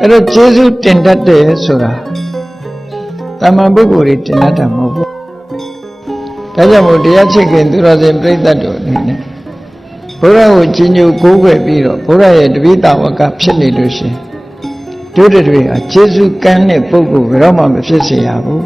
အဲ့တော့ကျေးဇူးတင်တတ်တယ်ဆိုတာတာမန်ပုဂ္ဂိုလ်တွေတင်တတ်တာမဟုတ်ဘူးဒါကြောင့်မို့တရားချစ်ခင်သူတော်စင်ပြိဿတ်တို့အနေနဲ့ဘုရားကိုကြီးညိုကိုးကွယ်ပြီးတော့ဘုရားရဲ့တပိတာဝကဖြစ်နေလို့ရှိရင်တို့တွေဟာကျေးဇူးကမ်းတဲ့ပုဂ္ဂိုလ်ဘယ်တော့မှမဖြစ်စေရဘူး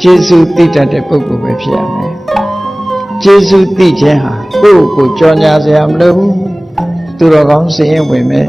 ကျေးဇူးသိတတ်တဲ့ပုဂ္ဂိုလ်ပဲဖြစ်ရမယ်ကျေးဇူးသိခြင်းဟာကိုယ့်ကိုယ်ကြော်ညာစရာမလိုဘူးသူတော်ကောင်းစင်ရင်ဝင်မယ်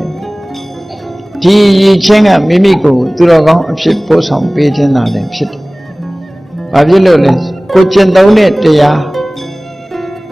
ဒီရည်ချင်းကမိမိကိုယ်သူတော်ကောင်းအဖြစ်ပို့ဆောင်ပေးခြင်းသာလည်းဖြစ်တယ်။ဘာဖြစ်လို့လဲကိုကျင့်သုံးတဲ့တရား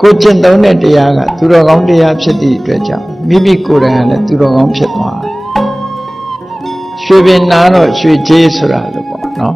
ကိုကျင့်သုံးတဲ့တရားကသူတော်ကောင်းတရားဖြစ်သည့်အတွက်ကြောင့်မိမိကိုယ်တိုင်ကလည်းသူတော်ကောင်းဖြစ်သွားတယ်။ရွှေပင်နာတော့ရွှေကြေးဆိုတာလို့ပေါ့နော်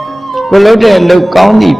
။ကိုလုပ်တဲ့အလုပ်ကောင်းသည့်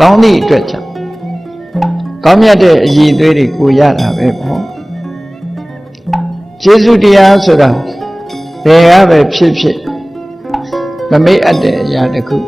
ကောင်းသည့်အတွက်ကြောင့်ကောင်းမြတ်တဲ့အည်သွေးတွေကိုရတာပဲပေါ့ကျေးဇူးတရားဆိုတာ ဘယ်ကပဲဖြစ်ဖြစ်မမေ့အပ်တဲ့အရာတစ်ခု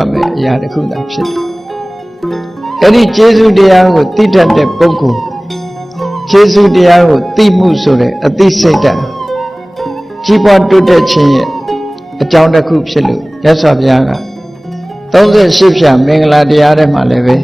အမေအရာတစ်ခုသာဖြစ်တယ်အဲ့ဒီကျေးဇူးတရားကိုသိတတ်တဲ့ပုဂ္ဂိုလ်ကျေးဇူးတရားကိုသိမှုဆိုတဲ့အသိစိတ်ဓာတ်ကြီးပွားတိုးတက်ခြင်းရဲ့အကြောင်းတစ်ခုဖြစ်လို့ရသော်ဘုရားက38ဖြာမင်္ဂလာတရားထဲမှာလည်းပဲ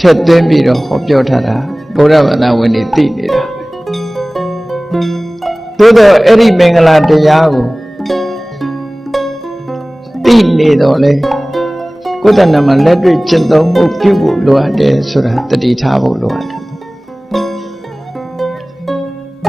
ထက်သွင်းပြီးတော့ဟောပြောထားတာဘုရားဘာသာဝင်တွေသိနေတာ သို့တော့အဲ့ဒီမင်္ဂလာတရားကိုသိနေတော့လေကိုယ်တဏ္ဍမှာလက်တွေ့ကျင့်သုံးမှုပြုဖို့လိုအပ်တယ်ဆိုတာတတိထားဖို့လိုအပ်တယ်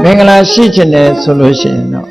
မင်္ဂလာရှိခြင်းတယ်ဆိုလို့ရှိရင်တော့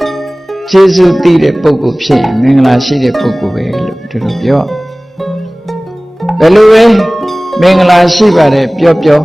ကျေးဇူးတည်တဲ့ပုဂ္ဂိုလ်ဖြစ်ရင်မင်္ဂလာရှိတဲ့ပုဂ္ဂိုလ်ပဲလို့ဒီလိုပြောဘယ်လိုပဲမင်္ဂလာရှိပါတယ်ပြောပြော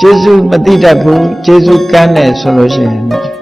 ကျေးဇူးမသိတတ်ဘူးကျေးဇူးကမ်းတယ်ဆိုလို့ရှိရင်တော့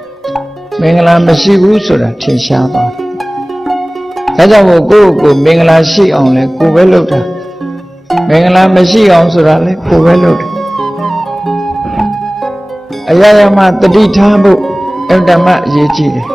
မင်္ဂလာမရှိဘူးဆိုတာထင်ရှားသွားတယ်ဒါကြောင့်မို့ကိုယ့်ကိုယ်မင်္ဂလာရှိအောင်လဲကိုယ်ပဲလုပ်တာမင်္ဂလာမရှိအောင်ဆိုတာလဲကိုယ်ပဲလုပ်တယ်အရာရာမှာတတိထားဖို့အတ္တမအရေးကြီးတယ်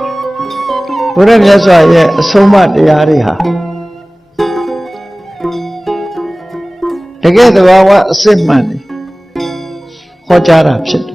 ဘုရားမြတ်စွာရဲ့အဆုံးအမတရားတွေဟာတကယ်သဘာဝအစစ်မှန်တယ်ဟောကြားတာဖြစ်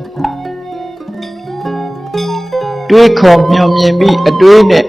တယ်တွေးခေါ်မျှော်မြင်ပြီးအတွေးနဲ့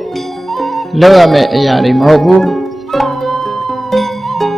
လောက်ရမယ့်အရာတွေမဟုတ်ဘူး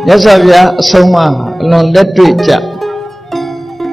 မြတ်စွာဘုရားအဆုံးအမဟာအလွန်လက်တွေ့ကြ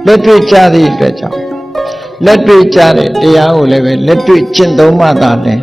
လက်တွေ့ကြသည့်အတွက်ကြောင့်လက်တွေ့ကြတဲ့တရားကိုလည်းပဲလက်တွေ့ကျင့်သုံးမှသာလဲ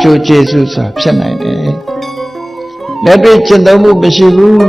ကျိုးကျေးဇူးဆိုတာဖြစ်နိုင်တယ်လက်တွေ့ကျင့်သုံးမှုမရှိဘူး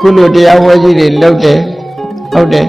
ခုလိုတရားဝဲကြီးတွေလုပ်တယ်ဟုတ်တယ်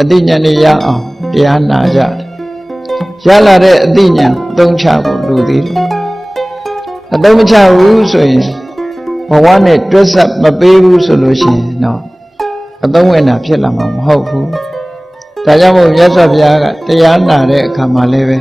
အသိဉာဏ်တွေရအောင်တရားနာကြတယ် ရလာတဲ့အသိဉာဏ်သုံးချဖို့လူသေးတယ်အသုံးမချဘူးဆိုရင်ဘဝနဲ့တွဲဆက်မပေးဘူးဆိုလို့ရှိရင်တော့အသုံးဝင်တာဖြစ်လာမှာမဟုတ်ဘူးဒါကြောင့်မို့မြတ်စွာဘုရားကတရားနာတဲ့အခါမှာလည်းပဲ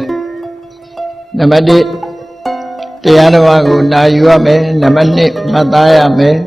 နံပါတ်1တရားတော်ကိုနာယူရမယ်နံပါတ်2မှတ်သားရမယ်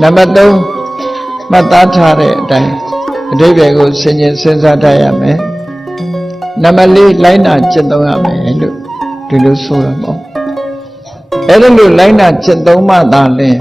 နံပါတ်3မှတ်သားထားတဲ့အတိုင်းအတိပ္ပယ်ကိုဆင်ញင်စဉ်းစားတတ်ရမယ် နံပါတ်4လိုက်နာကျင့်သုံးရမယ်လို့ဒီလိုဆိုရမှာအဲ့ဒါလို့လိုက်နာကျင့်သုံးမှသာလင်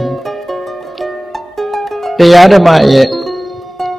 တရားဓမ္မရဲ့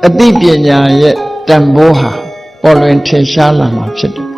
အသိပညာရဲ့တန်ဖိုးဟာပေါ်လွင်ထင်ရှားလာမှာဖြစ်တယ်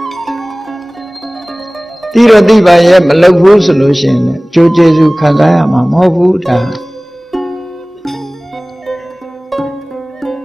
တိရတိပါရဲ့မလုပ်ဘူးဆိုလို့ရှိရင်လည်းကြိုးကျေစုခံစားရမှာမဟုတ်ဘူးဒါ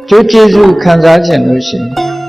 ကျိုးကျေးဇူးခံစားခြင်းလို့ရှိရင်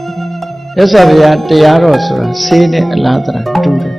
ရသော်ဗျာတရားတော်ဆိုတာဆေးနဲ့အလားတရာတူတယ်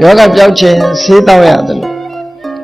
ယောဂပြောက်ခြင်းဆေးတောက်ရတယ်လို့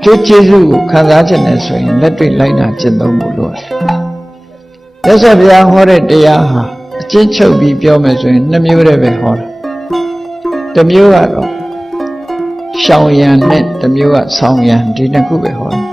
ကျိုးကျေးဇူးကိုခံစားခြင်းနဲ့ဆိုရင်လက်တွေ့လိုက်နာကျင့်သုံးဖို့လိုတယ်ရသော်ဗျာဟောတဲ့တရားဟာအချင်းချုပ်ပြီးပြောမယ်ဆိုရင်နှမျိုးတည်းပဲဟောတာတစ်မျိုးကတော့ရှောင်ရံနဲ့တစ်မျိုးကဆောင်းရံဒီနှစ်ခုပဲဟောတယ်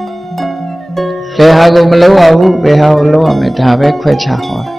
ဘယ်ဟာကိုမလုံးရဘူးဘယ်ဟာကိုလုံးရမယ်ဒါပဲခွဲခြားဟောတယ်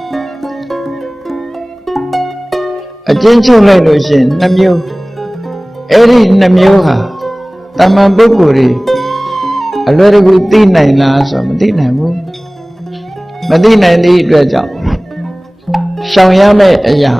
အကျဉ်းချုပ်လိုက်လို့ရှိရင်နှမျိုးအဲ့ဒီနှမျိုးဟာတမန်ပုဂ္ဂိုလ်တွေအလွယ်တကူသိနိုင်လားဆိုတော့မသိနိုင်ဘူးမသိနိုင်သည့်အတွက်ကြောင့်ရှောင်ရမယ့်အရာ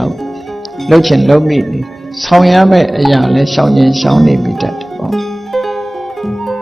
လှုပ်ချင်လှုပ်မိနေဆောင်ရမယ့်အရာလဲရှောင်ခြင်းရှောင်နေပြီတတ်တယ်ပေါ့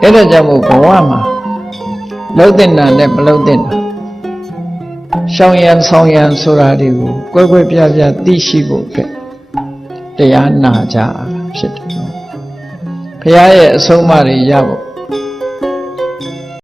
အဲ့ဒါကြောင့်မို့ဘဝမှာလှုပ်တဲ့နာနဲ့မလှုပ်တဲ့နာရှောင်ရံဆောင်ရံဆိုတာတွေကိုကွဲကွဲပြားပြားသိရှိဖို့တ ရားနာကြဖြစ်တယ်နော်ဘုရားရဲ့အဆုံးအမတွေရဖို့